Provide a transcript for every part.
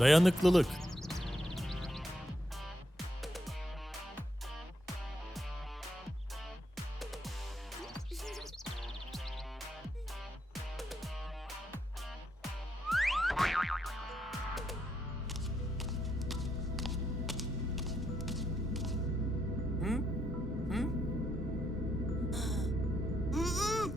Dayanıklılık.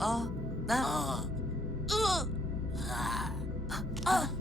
Aa, ha.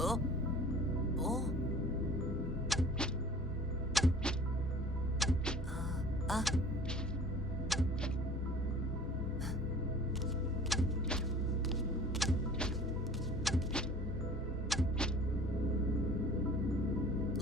O. O. Ah.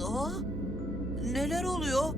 Aa, neler oluyor?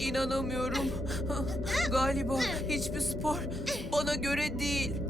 İnanamıyorum. Galiba hiçbir spor bana göre değil.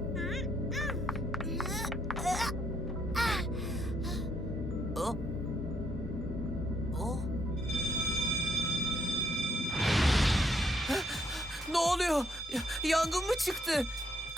Oluyor? Ya- Yangın mı çıktı?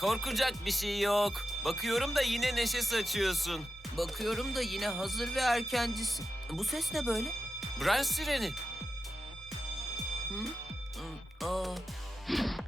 Korkacak bir şey yok. Bakıyorum da yine neşe saçıyorsun. Bakıyorum da yine hazır ve erkencisin. Bu ses ne böyle? Branş sireni. Aa,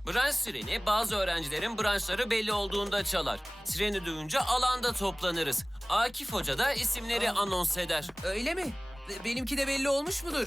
Branş sireni bazı öğrencilerin branşları belli olduğunda çalar. Sireni duyunca alanda toplanırız. Akif Hoca da isimleri anons eder. öyle mi? Be- Benimki de belli olmuş mudur?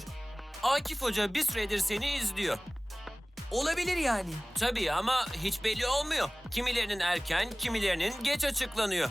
Akif Hoca bir süredir seni izliyor. Olabilir yani. Tabii ama hiç belli olmuyor. Kimilerinin erken, kimilerinin geç açıklanıyor.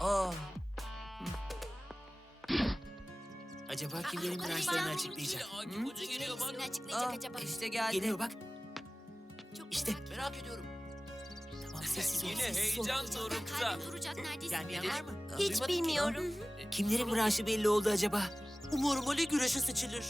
Aa, Acaba kimlerin branşlarını açıklayacak? Akif Hoca geliyor bak. İsmini açıklayacak aa, acaba? işte geldi. Geliyor bak. Çok İşte. merak ediyorum. Tamam sessiz ol. Yine sessiz ol. heyecan dorukta. Kalbim duracak neredeyse. Gelmeyen var mı? Hiç Duymadım ki. bilmiyorum. Kimlerin branşı belli oldu acaba? Umarım Ali güreşe seçilir.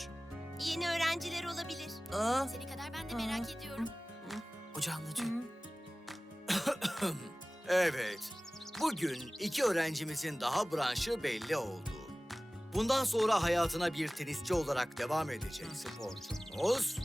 Yeni öğrenciler olabilir. Aa, Seni kadar ben de merak ediyorum. Hoca anlatıyor. Evet. Bugün iki öğrencimizin daha branşı belli oldu. Bundan sonra hayatına bir tenisçi olarak devam edecek sporcumuz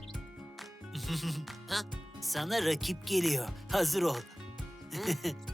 Sana rakip geliyor. Hazır ol.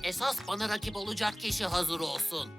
Esas bana rakip olacak kişi hazır olsun.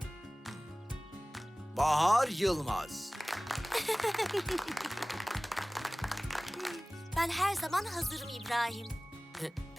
Bahar Yılmaz. Ben her zaman hazırım İbrahim.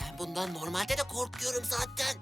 Ben bundan normalde de korkuyorum zaten.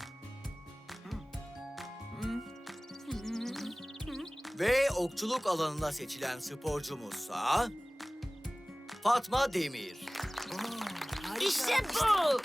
Ve okçuluk alanına seçilen sporcumuzsa Fatma Demir. İşte bu.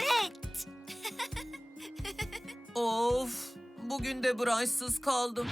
Evet. of. Bugün de branşsız kaldım.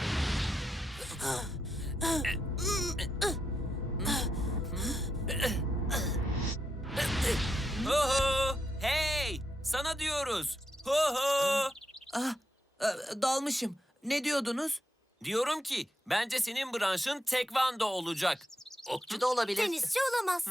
Sana diyoruz. Ho ho! Ah, e, dalmışım. Ne diyordunuz? Diyorum ki bence senin branşın tekvando olacak. Okçu da olabilir. Tenisçi olamaz.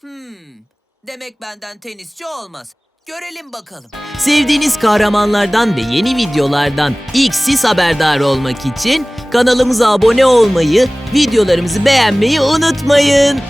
Hmm. Demek benden tenisçi olmaz. Görelim bakalım. Sevdiğiniz kahramanlardan ve yeni videolardan ilk siz haberdar olmak için kanalımıza abone olmayı, videolarımızı beğenmeyi unutmayın.